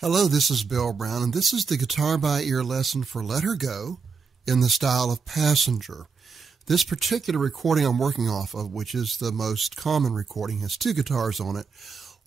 Hello, this is Bill Brown, and this is the guitar by ear lesson for Let Her Go in the style of Passenger. This particular recording I'm working off of, which is the most common recording, has two guitars on it,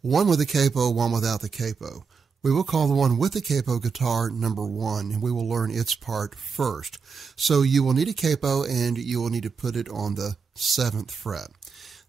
one with a capo, one without the capo. We will call the one with the capo guitar number one, and we will learn its part first. So you will need a capo, and you will need to put it on the seventh fret.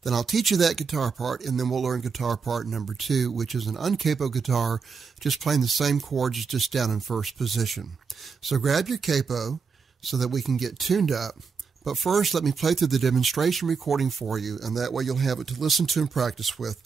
Then I'll teach you that guitar part, and then we'll learn guitar part number two, which is an uncapo guitar, just playing the same chords, just down in first position. So grab your capo so that we can get tuned up. But first, let me play through the demonstration recording for you, and that way you'll have it to listen to and practice with.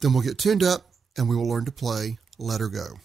Then we'll get tuned up, and we will learn to play Let Her Go.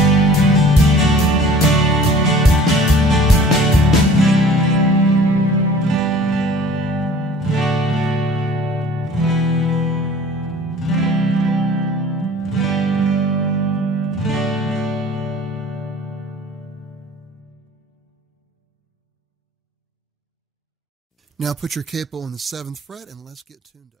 Now put your capo on the seventh fret and let's get tuned up.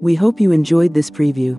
We hope you enjoyed this preview.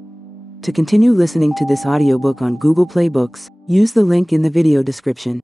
To continue listening to this audiobook on Google Play Books, use the link in the video description.